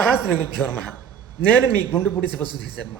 మహా శ్రీ గురుభ్యో నమ. నేను మీ గుండుపూడి శివసుధీ శర్మ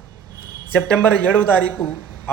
సెప్టెంబర్ ఏడవ తారీఖు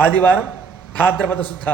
ఆదివారం భాద్రపద శుద్ధ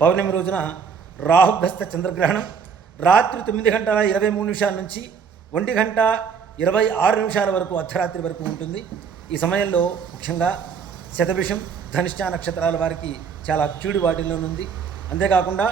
పౌర్ణమి రోజున రాహుగ్రస్త చంద్రగ్రహణం. రాత్రి తొమ్మిది గంటల ఇరవై మూడు నిమిషాల నుంచి ఒంటి గంట ఇరవై ఆరు నిమిషాల వరకు అర్ధరాత్రి వరకు ఉంటుంది. ఈ సమయంలో ముఖ్యంగా శతభిషం ధనిష్ట నక్షత్రాల వారికి చాలా కీడు వాటిల్లోనుంది అంతేకాకుండా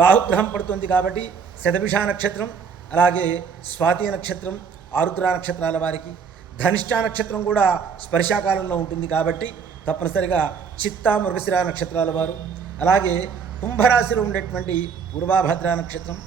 రాహుగ్రహం పడుతుంది కాబట్టి శతభిష నక్షత్రం అలాగే స్వాతి నక్షత్రం ఆరుద్ర నక్షత్రాల వారికి. ధనిష్ట నక్షత్రం కూడా స్పర్శాకాలంలో ఉంటుంది కాబట్టి తప్పనిసరిగా చిత్త మృగశిర నక్షత్రాల వారు. అలాగే కుంభరాశిలో ఉండేటువంటి పూర్వాభద్ర నక్షత్రం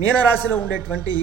మీనరాశిలో ఉండేటువంటి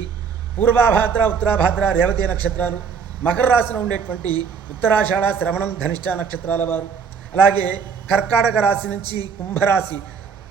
పూర్వాభాద్ర ఉత్తరాభాద్ర రేవతి నక్షత్రాలు మకర రాశిలో ఉండేటువంటి ఉత్తరాషాఢ శ్రవణం ధనిష్ట నక్షత్రాల వారు. అలాగే కర్కాటక రాశి నుంచి కుంభరాశి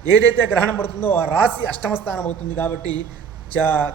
ఏదైతే గ్రహణం పడుతుందో ఆ రాశి అష్టమ స్థానం అవుతుంది కాబట్టి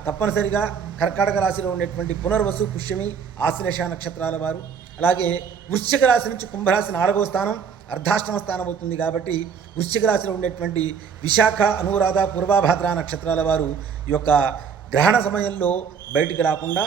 తప్పనిసరిగా కర్కాటక రాశిలో ఉండేటువంటి పునర్వసు పుష్యమి ఆశ్లేష నక్షత్రాల వారు అలాగే వృశ్చిక రాశి నుంచి కుంభరాశి నాలుగవ స్థానం అర్ధాష్టమ స్థానం అవుతుంది కాబట్టి వృశ్చిక రాశిలో ఉండేటువంటి విశాఖ అనురాధ పూర్వాభాద్ర నక్షత్రాల వారు ఈ యొక్క గ్రహణ సమయంలో బయటికి రాకుండా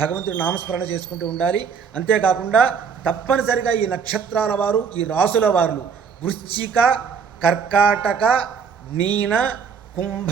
భగవంతుడు నామస్మరణ చేసుకుంటూ ఉండాలి. అంతేకాకుండా తప్పనిసరిగా ఈ నక్షత్రాల వారు ఈ రాసుల వారు వృశ్చిక కర్కాటక మీన కుంభ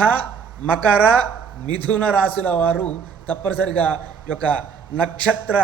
మకర మిథున రాశుల వారు తప్పనిసరిగా యొక్క నక్షత్ర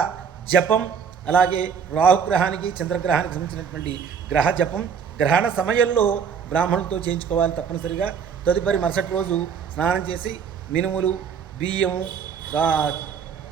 జపం అలాగే రాహుగ్రహానికి చంద్రగ్రహానికి సంబంధించినటువంటి గ్రహ జపం గ్రహణ సమయంలో బ్రాహ్మణులతో చేయించుకోవాలి తప్పనిసరిగా. తదుపరి మరుసటి రోజు స్నానం చేసి మినుములు బియ్యము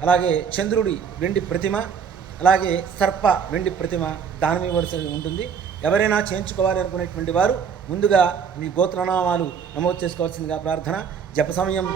అలాగే చంద్రుడి వెండి ప్రతిమ అలాగే సర్ప వెండి ప్రతిమ దానం ఇవ్వవలసి ఉంటుంది. ఎవరైనా చేయించుకోవాలి అనుకునేటువంటి వారు ముందుగా మీ గోత్రనామాలు నమోదు చేసుకోవాల్సిందిగా ప్రార్థన. జప సమయం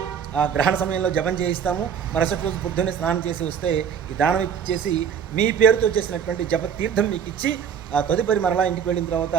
గ్రహణ సమయంలో జపం చేయిస్తాము. మరుసటి రోజు బుద్ధుని స్నానం చేసి వస్తే ఈ దానం ఇచ్చేసి మీ పేరుతో చేసినటువంటి జప తీర్థం మీకు ఇచ్చి ఆ తదుపరి మరలా ఇంటికి వెళ్ళిన తర్వాత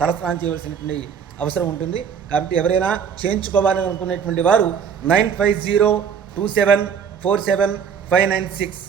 తలస్నానం చేయవలసినటువంటి అవసరం ఉంటుంది. కాబట్టి ఎవరైనా చేయించుకోవాలని అనుకునేటువంటి వారు nine five zero two seven four seven five nine six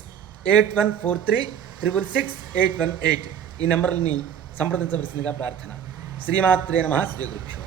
eight one four three triple six eight one eight ఈ నెంబర్ని సంప్రదించవలసిందిగా ప్రార్థన. శ్రీమాత్రే నమ శ్రీ గురుభ్యో